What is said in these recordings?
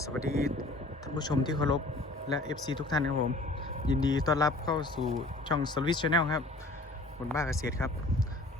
สวัสดีท่านผู้ชมที่เคารพและ FC ทุกท่านครับผม ยินดีต้อนรับเข้าสู่ช่อง Service Channel ครับคนบ้าเกษตรครับ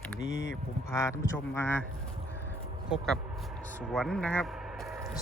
วันนี้ผมพาท่านผู้ชมมาพบกับสวนนะครับ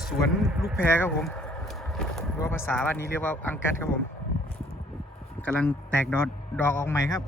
สวนลูกแพรครับผมหรือว่าภาษาบ้านนี้เรียกว่าอังกัดครับผมกำลังแตกดอกดอกออกใหม่ครับ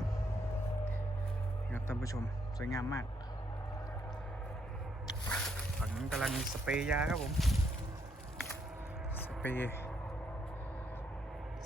นะครับท่านผู้ชมสวยงามมากฝั่งนั้นกำลังสเปรย์ยาครับผม เปรย์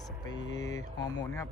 สเปรย์ฮอร์โมนครับ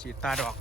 ฉีดตาดอก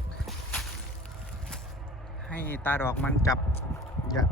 ให้ตาดอกมันจับยา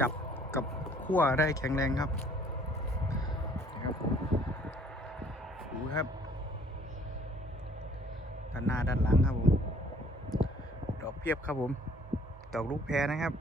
จับกับขั้วได้แข็งแรงครับนี่ครับดูครับ ด้านหน้าด้านหลังครับผม ดอกเพียบครับผม ดอกลูกแพรนะครับ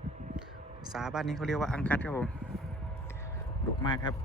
ภาบ้านนี้เขาเรียกว่าอังคัดครับผมดกมากครับ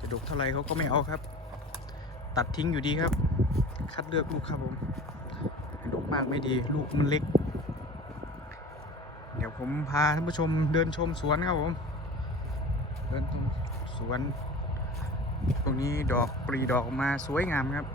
จะดกเท่าไรเขาก็ไม่เอาครับ ตัดทิ้งอยู่ดีครับ คัดเลือกลูกครับผมดกมากไม่ดี ลูกมันเล็ก เดี๋ยวผมพาท่านผู้ชมเดินชมสวนครับผม เดินชมสวน ตรงนี้ดอกปรีดอกมาสวยงามครับ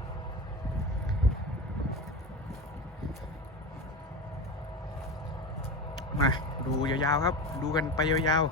มาดูยาวๆครับ ดูกันไปยาว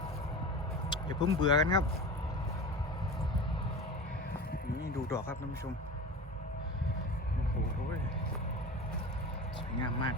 ๆอย่าเพิ่งเบื่อกันครับ ดอกครับท่านผู้ชม โอ้โหสวยงามมาก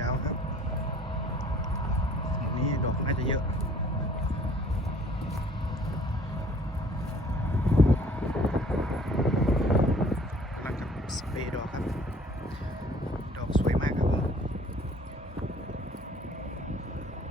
ยาวๆครับอันนี้ดอกน่าจะเยอะ กำลังจะสเปรย์ดอกครับ ดอกสวยมากครับผม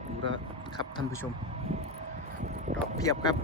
ดูแล้วครับท่านผู้ ชม ดอกเพียบครับ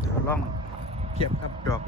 เดี๋ยวล่องเพียบครับ ดอก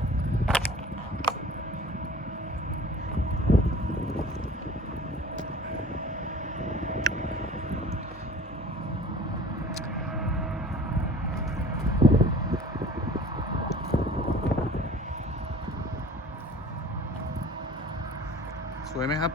สวยไหมครับ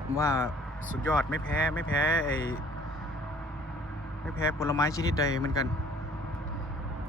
ผมว่าสุดยอดไม่แพ้ไม่แพ้ไอไม่แพ้ผลไม้ชนิดใดเหมือนกัน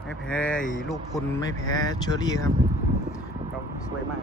ไม่แพ้ไอ้ลูกคุณไม่แพ้เชอร์รี่ครับดอกสวยมาก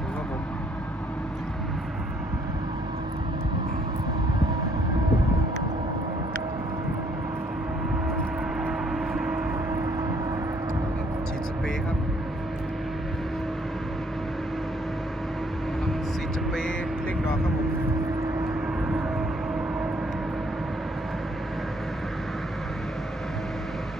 ดูครับผมฉีดสเปรย์ครับกำลังฉีดสเปรย์เร่งดอกครับผม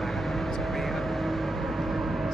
มาแล้วครับสเปรย์ครับ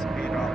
สเปรย์ดอก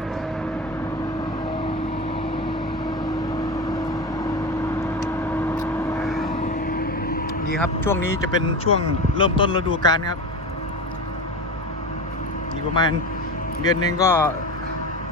นี่ครับช่วงนี้จะเป็นช่วงเริ่มต้นฤดูกาลครับอีกประมาณเดือนหนึ่งก็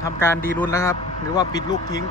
ทำการดีรุนแล้วครับ หรือว่าปิดลูกทิ้ง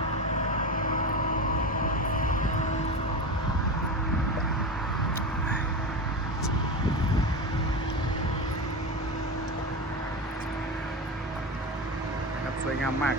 นะครับสวยงามมาก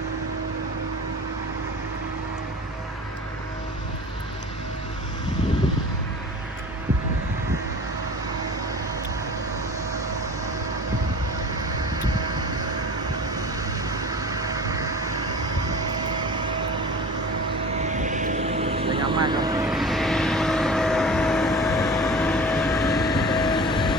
สวยงามมากครับ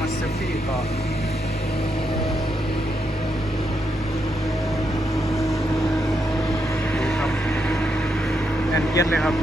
ด ก็ดูครับแน่นเอียดเลยครับ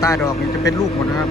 ใต้ดอกนี่จะเป็นลูกหมดนะครับ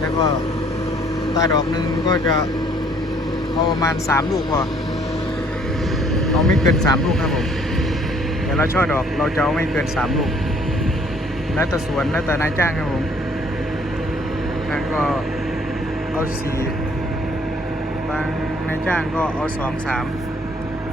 แล้วก็ ต้ดอกหนึ่งก็จะเอาประมาณสามลูกพอเอาไม่เกินสามลูกครับผมแต่ละช่อดอกเราจะเอาไม่เกินสามลูก แล้วแต่สวนแล้วแต่นายจ้างครับผมแล้วก็เอาสี่บางนายจ้างก็เอาสองสาม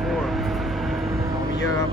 โอ้เอาเยอะครับ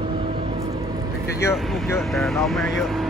จะเยอะลูกเยอะแต่เราไม่เยอะดู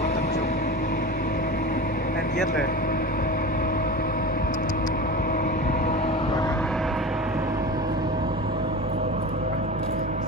ครับท่านผู้ชมแน่น เอียดเลย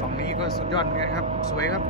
ฝั่งนี้ก็สุดยอดเหมือนกันครับ สวยครับ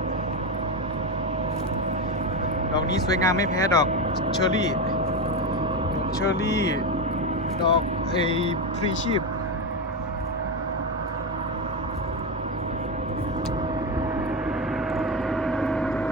ดอกนี้สวยงามไม่แพ้ดอกเชอร์รี่ เชอร์รี่ ดอกไอพรีชีพ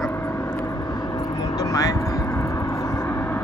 ครับมุมต้นไม้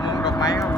มุมดอกไม้ครับ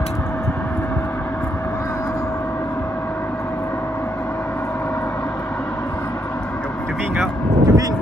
เดี๋ยว จะวิ่งแล้วจะวิ่ง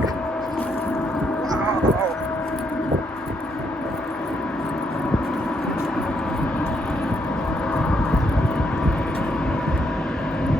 ว้าว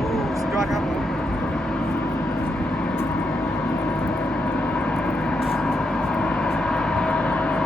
โอ้สุดยอดครับ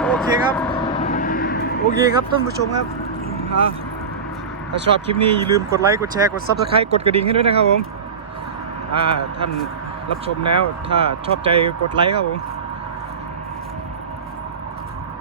โอเคครับ โอเคครับท่านผู้ชมครับถ้าชอบคลิปนี้อย่าลืมกดไลค์ กดแชร์ กด Subscribe กดกระดิ่งให้ด้วยนะครับผม อ่า ท่าน รับชมแล้วถ้าชอบใจกดไลค์ครับผม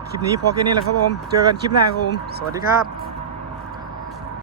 คลิปนี้พอแค่นี้แหละครับผม เจอกันคลิปหน้าครับผม สวัสดีครับ